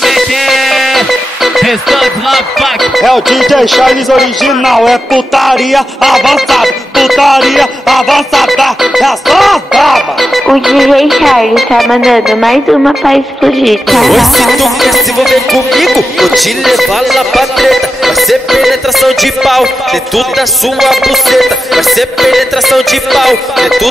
diretamente Restante Love É o DJ Charles original, é putaria avançada, putaria avançada, é só braba. O DJ Charles tá mandando mais uma pra explodir, tá? Oi, se tu quer se envolver comigo, te levar lá pra treta. Vai ser penetração de pau, dentro da sua buceta. Vai ser penetração de pau, dentro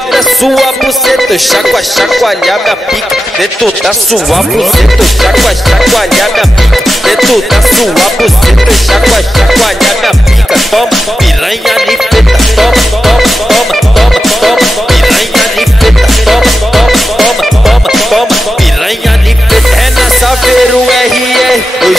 da sua buceta. Chacua, chacoalhar minha pica, dentro da sua buceta. Chacua, chacoalhar minha pica, dentro da sua buceta. Chacua, chacoalhar minha pica. Toma, piranha nifeta.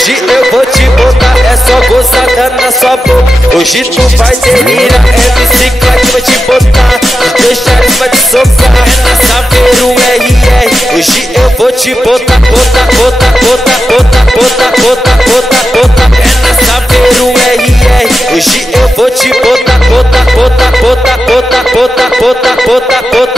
Hoje eu vou te botar, é só gozada na sua boca. Hoje tu vai delirar, é bicicleta vai te botar. Te deixar vai te socar. É na Saveiro RR. Hoje eu vou te botar, botar, botar, botar, botar, botar, botar, botar, botar. É na Saveiro RR. Hoje eu vou te botar, botar, botar, botar, botar, botar, botar, botar, botar.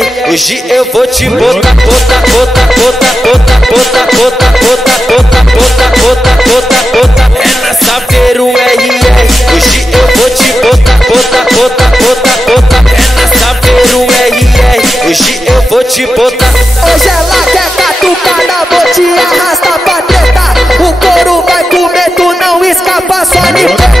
Hoje eu vou te botar, botar, botar, botar, botar, botar, botar, botar, botar, botar, botar, botar, botar. É na Saveiro RR. Hoje eu vou te botar, botar, botar, botar, botar. É na Saveiro RR. Hoje eu vou te botar. Hoje ela quer catucada, vou te arrastar pra treta. O couro vai comer, tu não escapa, só me pega.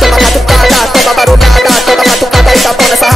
Toma catucada, toma barulhada, toma catucada e tá bom nessa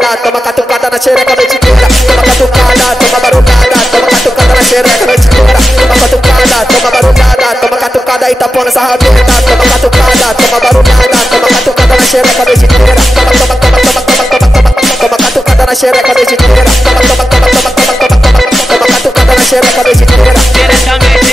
toma barulhada, toma catucada na xereca a noite inteira. Toma catucada, toma barulhada, toma catucada na xereca a noite inteira. Toma catucada, toma barulhada, toma catucada e tá bom nessa rabeta. Toma catucada, toma barulhada, toma catucada na xereca a noite inteira. Toma, toma, toma, toma, toma, toma, toma, toma catucada na xereca a noite inteira. Toma, toma, toma, toma, toma, toma, toma, toma catucada na xereca a noite inteira. Diretamente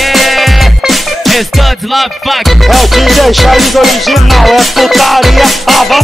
Restante Love É o DJ Charles original, é putaria avançada,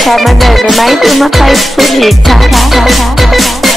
แชร์มาเดินไปไหมดูมาไฟสุดอีกค่ะ